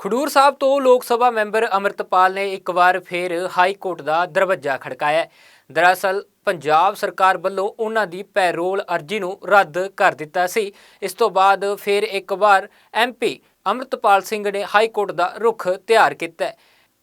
ਖਡੂਰ ਸਾਹਿਬ ਤੋਂ ਲੋਕ ਸਭਾ ਮੈਂਬਰ ਅਮਰਤਪਾਲ ਨੇ ਇੱਕ ਵਾਰ ਫੇਰ ਹਾਈ ਕੋਰਟ ਦਾ ਦਰਵਾਜ਼ਾ ਖੜਕਾਇਆ ਦਰਅਸਲ, ਪੰਜਾਬ ਸਰਕਾਰ ਵੱਲੋਂ ਉਹਨਾਂ ਦੀ ਪੈਰੋਲ ਅਰਜ਼ੀ ਨੂੰ ਰੱਦ ਕਰ ਦਿੱਤਾ ਸੀ। ਇਸ ਤੋਂ ਬਾਅਦ ਫੇਰ ਇੱਕ ਵਾਰ ਐਮਪੀ ਅਮਰਤਪਾਲ ਸਿੰਘ ਨੇ ਹਾਈ ਕੋਰਟ ਦਾ ਰੁਖ ਤਿਆਰ ਕੀਤਾ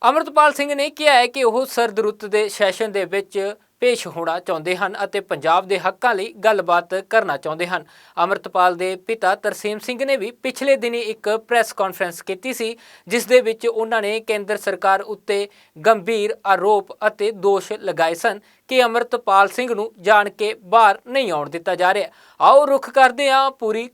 ਅਮਰਤਪਾਲ ਸਿੰਘ ਨੇ ਕਿਹਾ ਹੈ ਕਿ ਉਹ ਸਰਦ ਰੁੱਤ ਦੇ ਸੈਸ਼ਨ ਦੇ ਵਿੱਚ ਪੇਸ਼ ਹੋਣਾ ਚਾਹੁੰਦੇ ਹਨ ਅਤੇ ਪੰਜਾਬ ਦੇ ਹੱਕਾਂ ਲਈ ਗੱਲਬਾਤ ਕਰਨਾ ਚਾਹੁੰਦੇ ਹਨ। ਅਮਰਤਪਾਲ ਦੇ ਪਿਤਾ ਤਰਸੀਮ ਸਿੰਘ ਨੇ ਵੀ ਪਿਛਲੇ ਦਿਨੀ ਇੱਕ ਪ੍ਰੈਸ ਕਾਨਫਰੰਸ ਕੀਤੀ ਸੀ, ਜਿਸ ਦੇ ਵਿੱਚ ਉਹਨਾਂ ਨੇ ਕੇਂਦਰ ਸਰਕਾਰ ਉੱਤੇ ਗੰਭੀਰ ਆਰੋਪ ਅਤੇ ਦੋਸ਼ ਲਗਾਏ ਸਨ ਕਿ ਅਮਰਤਪਾਲ ਸਿੰਘ ਨੂੰ ਜਾਣ ਕੇ ਬਾਹਰ ਨਹੀਂ ਆਉਣ ਦਿੱਤਾ ਜਾ ਰਿਹਾ। ਆਓ ਰੁਖ ਕਰਦੇ ਹਾਂ ਪੂਰੀ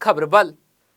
ਖਬਰ ਵੱਲ।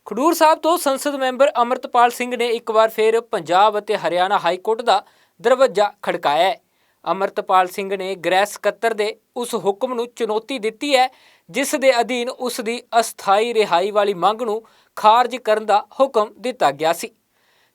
ਖਡੂਰ ਸਾਹਿਬ ਤੋਂ ਸੰਸਦ ਮੈਂਬਰ ਅਮਰਤਪਾਲ ਸਿੰਘ ਨੇ ਇੱਕ ਵਾਰ ਫਿਰ ਪੰਜਾਬ ਅਤੇ ਹਰਿਆਣਾ ਹਾਈ ਕੋਰਟ ਦਾ ਦਰਵਾਜ਼ਾ ਖੜਕਾਇਆ ਹੈ। ਅਮਰਤਪਾਲ ਸਿੰਘ ਨੇ ਗ੍ਰਹਿ ਸਕੱਤਰ ਦੇ ਉਸ ਹੁਕਮ ਨੂੰ ਚੁਣੌਤੀ ਦਿੱਤੀ ਹੈ, ਜਿਸ ਦੇ ਅਧੀਨ ਉਸ ਦੀ ਅਸਥਾਈ ਰਿਹਾਈ ਵਾਲੀ ਮੰਗ ਨੂੰ ਖਾਰਜ ਕਰਨ ਦਾ ਹੁਕਮ ਦਿੱਤਾ ਗਿਆ ਸੀ।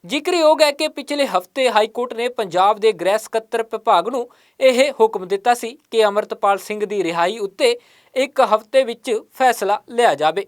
ਜ਼ਿਕਰਯੋਗ ਹੈ ਕਿ ਪਿਛਲੇ ਹਫ਼ਤੇ ਹਾਈ ਕੋਰਟ ਨੇ ਪੰਜਾਬ ਦੇ ਗ੍ਰਹਿ ਸਕੱਤਰ ਵਿਭਾਗ ਨੂੰ ਇਹ ਹੁਕਮ ਦਿੱਤਾ ਸੀ ਕਿ ਅਮਰਤਪਾਲ ਸਿੰਘ ਦੀ ਰਿਹਾਈ ਉੱਤੇ ਇੱਕ ਹਫ਼ਤੇ ਵਿੱਚ ਫੈਸਲਾ ਲਿਆ ਜਾਵੇ।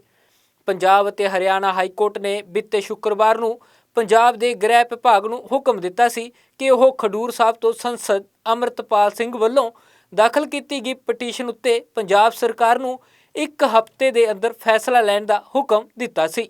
ਪੰਜਾਬ ਅਤੇ ਹਰਿਆਣਾ ਹਾਈ ਕੋਰਟ ਨੇ ਬੀਤੇ ਸ਼ੁੱਕਰਵਾਰ ਨੂੰ ਪੰਜਾਬ ਦੇ ਗ੍ਰਹਿ ਵਿਭਾਗ ਨੂੰ ਹੁਕਮ ਦਿੱਤਾ ਸੀ ਕਿ ਉਹ ਖਡੂਰ ਸਾਹਿਬ ਤੋਂ ਸੰਸਦ ਅਮਰਤਪਾਲ ਸਿੰਘ ਵੱਲੋਂ ਦਾਖਲ ਕੀਤੀ ਗਈ ਪਟੀਸ਼ਨ ਉੱਤੇ ਪੰਜਾਬ ਸਰਕਾਰ ਨੂੰ ਇੱਕ ਹਫ਼ਤੇ ਦੇ ਅੰਦਰ ਫੈਸਲਾ ਲੈਣ ਦਾ ਹੁਕਮ ਦਿੱਤਾ ਸੀ।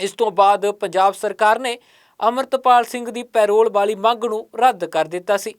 ਇਸ ਤੋਂ ਬਾਅਦ ਪੰਜਾਬ ਸਰਕਾਰ ਨੇ ਅਮਰਤਪਾਲ ਸਿੰਘ ਦੀ ਪੈਰੋਲ ਵਾਲੀ ਮੰਗ ਨੂੰ ਰੱਦ ਕਰ ਦਿੱਤਾ ਸੀ।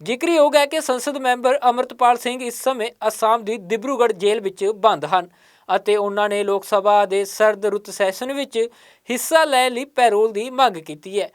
ਜ਼ਿਕਰਯੋਗ ਹੈ ਕਿ ਸੰਸਦ ਮੈਂਬਰ ਅਮਰਤਪਾਲ ਸਿੰਘ ਇਸ ਸਮੇਂ ਅਸਾਮ ਦੀ ਦਿਬਰੂਗੜ੍ਹ ਜੇਲ੍ਹ ਵਿੱਚ ਬੰਦ ਹਨ। ਅਤੇ ਉਹਨਾਂ ਨੇ ਲੋਕ ਸਭਾ ਦੇ ਸਰਦ ਰੁੱਤ ਸੈਸ਼ਨ ਵਿੱਚ ਹਿੱਸਾ ਲੈਣ ਲਈ ਪੈਰੋਲ ਦੀ ਮੰਗ ਕੀਤੀ ਹੈ।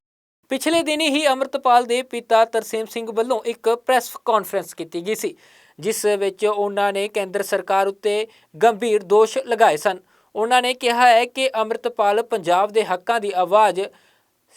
ਪਿਛਲੇ ਦਿਨੀ ਹੀ ਅਮਰਤਪਾਲ ਦੇ ਪਿਤਾ ਤਰਸੇਮ ਸਿੰਘ ਵੱਲੋਂ ਇੱਕ ਪ੍ਰੈਸ ਕਾਨਫਰੰਸ ਕੀਤੀ ਗਈ ਸੀ, ਜਿਸ ਵਿੱਚ ਉਹਨਾਂ ਨੇ ਕੇਂਦਰ ਸਰਕਾਰ ਉੱਤੇ ਗੰਭੀਰ ਦੋਸ਼ ਲਗਾਏ ਸਨ। ਉਹਨਾਂ ਨੇ ਕਿਹਾ ਹੈ ਕਿ ਅਮਰਤਪਾਲ ਪੰਜਾਬ ਦੇ ਹੱਕਾਂ ਦੀ ਆਵਾਜ਼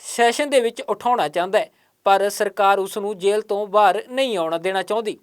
ਸੈਸ਼ਨ ਦੇ ਵਿੱਚ ਉਠਾਉਣਾ ਚਾਹੁੰਦਾ ਹੈ, ਪਰ ਸਰਕਾਰ ਉਸ ਨੂੰ ਜੇਲ੍ਹ ਤੋਂ ਬਾਹਰ ਨਹੀਂ ਆਉਣਾ ਦੇਣਾ ਚਾਹੁੰਦੀ।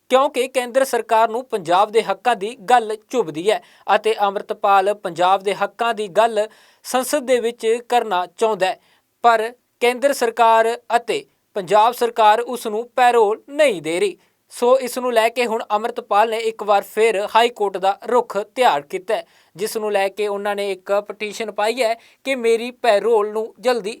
ਕਿਉਂਕਿ ਕੇਂਦਰ ਸਰਕਾਰ ਨੂੰ ਪੰਜਾਬ ਦੇ ਹੱਕਾਂ ਦੀ ਗੱਲ ਚੁਭਦੀ ਹੈ ਅਤੇ ਅਮਰਤਪਾਲ ਪੰਜਾਬ ਦੇ ਹੱਕਾਂ ਦੀ ਗੱਲ ਸੰਸਦ ਦੇ ਵਿੱਚ ਕਰਨਾ ਚਾਹੁੰਦਾ ਹੈ। ਪਰ ਕੇਂਦਰ ਸਰਕਾਰ ਅਤੇ ਪੰਜਾਬ ਸਰਕਾਰ ਉਸ ਨੂੰ ਪੈਰੋਲ ਨਹੀਂ ਦੇ ਰਹੀ। ਸੋ ਇਸ ਨੂੰ ਲੈ ਕੇ ਹੁਣ ਅਮਰਤਪਾਲ ਨੇ ਇੱਕ ਵਾਰ ਫਿਰ ਹਾਈ ਕੋਰਟ ਦਾ ਰੁਖ ਤਿਆਰ ਕੀਤਾ ਜਿਸ ਨੂੰ ਲੈ ਕੇ ਉਹਨਾਂ ਨੇ ਇੱਕ ਪਟੀਸ਼ਨ ਪਾਈ ਹੈ ਕਿ ਮੇਰੀ ਪੈਰੋਲ ਨੂੰ ਜਲਦੀ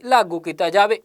ਲਾਗੂ ਕੀਤਾ ਜਾਵੇ।